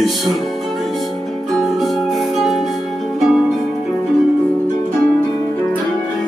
Mason.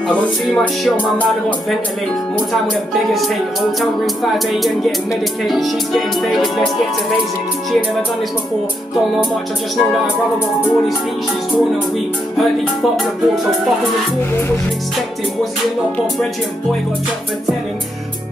I won't see my show, my mind won't ventilate. More time with a beggars hate. Hotel room 5 a.m. getting medicated. She's getting faded, let's get to basic. She ain't never done this before, don't know much. I just know that I'd rather not born his feet. She's torn and weak. Hurt these fuck the board, so fucking the. What was you expecting? Was he a lot more brethren? Boy got dropped for telling.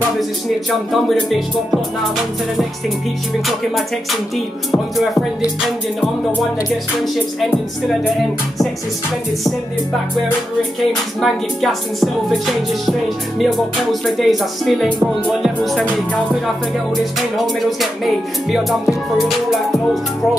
Brothers a snitch, I'm done with a bitch. Got plot now, on to the next thing. Peach, you been clocking my texting deep. Onto a friend is pending. I'm the one that gets friendships ending. Still at the end, sex is splendid. Send it back wherever it came. These man get gas and settle for change is strange. Me, I got pedals for days. I still ain't grown. What levels to make? How could I forget all this pain? Whole medals get made. Me, I done been through it all like clothes, bro,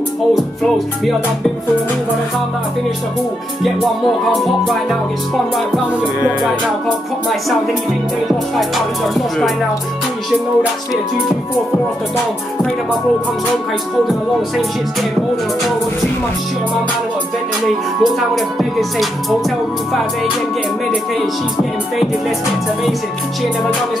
gold, flows. Me, I done been through it all by the time that I finish the ball. Get one more, can't pop right now. Get spun right round on the block right now. Can't crop my sound. Anything they lost right now is lost right now. You should know that spit 2 2 4 4 off the dome. Pray that my bro comes home, cause he's holding along. Same shit's getting older. Got too much shit on my mind, I got ventilate. More time with a beggar say. Hotel room 5 a.m. getting medicated. She's getting faded, let's get to basic. She ain't never done this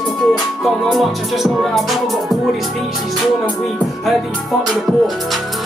before, don't know much. I just know that I brother got bored his feet. She's torn and weak. Heard he fuck with the poor.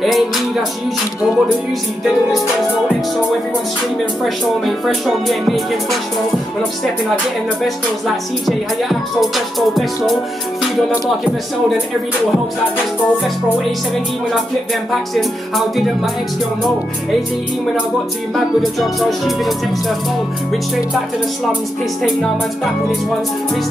Ain't me, that's Uzi. Don't got the Uzi. Dead on this friends, no EXO. Everyone's screaming fresh on me. Fresh on, yeah, making fresh though. When I'm stepping, I get in the best clothes like CJ. How you act so fresh though, best though. Feed on the market for sale, then every little helps like best bro. Best bro, A17 when I flip them packs in. How didn't my ex girl know? AJE when I got too mad with the drugs, I was stupid and text her phone. Went straight back to the slums. Piss take now, man's back on his ones. Piss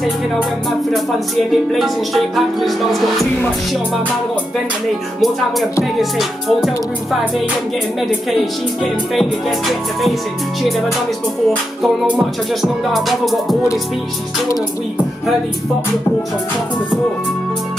taking, I went mad for the fun. Seeing it blazing straight back to his lungs. Got too much shit on my mind, I got ventilate. More time with a beggar say. Hotel room 5 a.m. getting medicated. She's getting faded, let's get to basic. She ain't never done this before, don't know much. I just know that her brother got bored his feet. She's torn and weak. Heard he fucked the porch, I'm fucking the louvor.